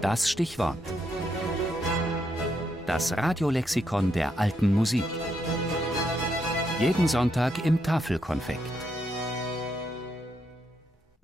Das Stichwort. Das Radiolexikon der alten Musik. Jeden Sonntag im Tafelkonfekt.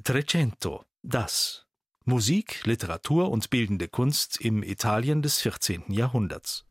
Trecento, das. Musik, Literatur und bildende Kunst im Italien des 14. Jahrhunderts.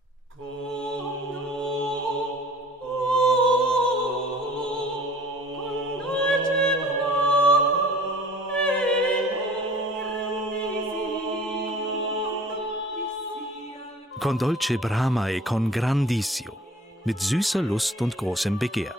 Con dolce brama e con grandissio. Mit süßer Lust und großem Begehr.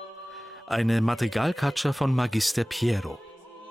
Eine Madrigalkatscha von Magister Piero.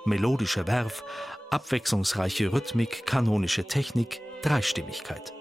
Melodischer Werf, abwechslungsreiche Rhythmik, kanonische Technik, Dreistimmigkeit.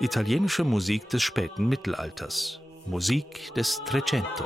Italienische Musik des späten Mittelalters. Musik des Trecento.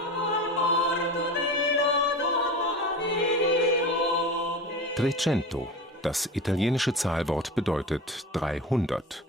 Trecento. Das italienische Zahlwort bedeutet 300.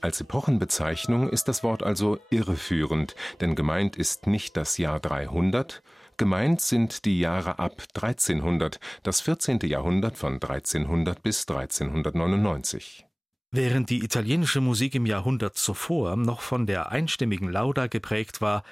Als Epochenbezeichnung ist das Wort also irreführend, denn gemeint ist nicht das Jahr 300, gemeint sind die Jahre ab 1300, das 14. Jahrhundert von 1300 bis 1399. Während die italienische Musik im Jahrhundert zuvor noch von der einstimmigen Lauda geprägt war,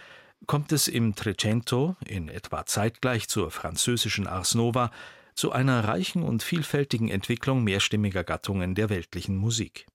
kommt es im Trecento, in etwa zeitgleich zur französischen Ars Nova, zu einer reichen und vielfältigen Entwicklung mehrstimmiger Gattungen der weltlichen Musik.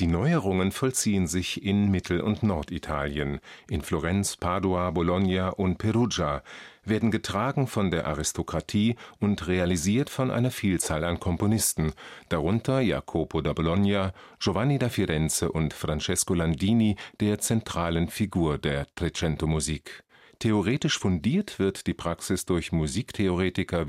Die Neuerungen vollziehen sich in Mittel- und Norditalien, in Florenz, Padua, Bologna und Perugia, werden getragen von der Aristokratie und realisiert von einer Vielzahl an Komponisten, darunter Jacopo da Bologna, Giovanni da Firenze und Francesco Landini, der zentralen Figur der Trecento-Musik. Theoretisch fundiert wird die Praxis durch Musiktheoretiker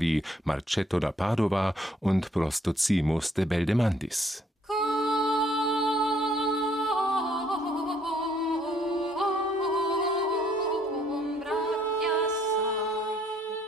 wie Marcetto da Padova und Prostozimus de Beldemandis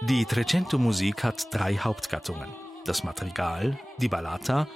Die Trecento-Musik hat drei Hauptgattungen: das Madrigal, die Ballata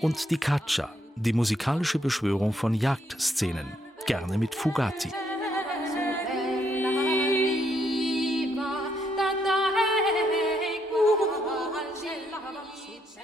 und die Caccia, die musikalische Beschwörung von Jagdszenen, gerne mit Fugati.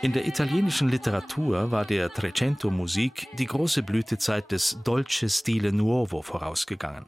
In der italienischen Literatur war der Trecento-Musik die große Blütezeit des Dolce Stile Nuovo vorausgegangen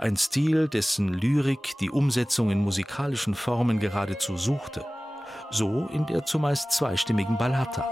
ein Stil, dessen Lyrik die Umsetzung in musikalischen Formen geradezu suchte, so in der zumeist zweistimmigen Ballata.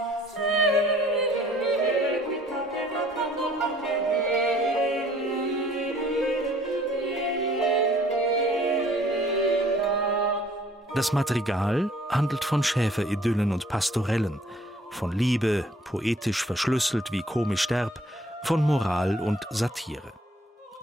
Das Madrigal handelt von Schäferidyllen und Pastorellen, von Liebe, poetisch verschlüsselt wie komisch derb, von Moral und Satire.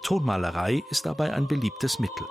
Tonmalerei ist dabei ein beliebtes Mittel.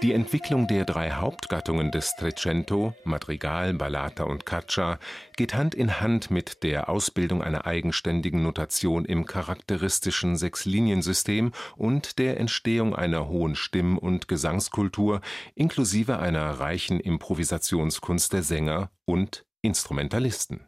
Die Entwicklung der drei Hauptgattungen des Trecento, Madrigal, Ballata und Caccia, geht Hand in Hand mit der Ausbildung einer eigenständigen Notation im charakteristischen Sechsliniensystem und der Entstehung einer hohen Stimm- und Gesangskultur inklusive einer reichen Improvisationskunst der Sänger und Instrumentalisten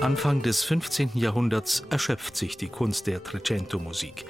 Anfang des 15. Jahrhunderts erschöpft sich die Kunst der Trecento-Musik,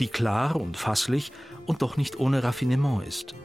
die klar und fasslich und doch nicht ohne Raffinement ist.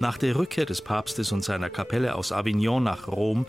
Nach der Rückkehr des Papstes und seiner Kapelle aus Avignon nach Rom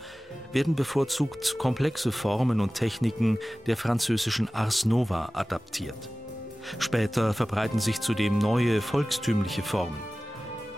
werden bevorzugt komplexe Formen und Techniken der französischen Ars Nova adaptiert. Später verbreiten sich zudem neue volkstümliche Formen.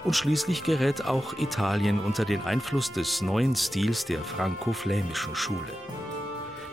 Und schließlich gerät auch Italien unter den Einfluss des neuen Stils der franco-flämischen Schule.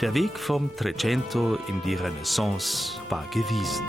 Der Weg vom Trecento in die Renaissance war gewiesen.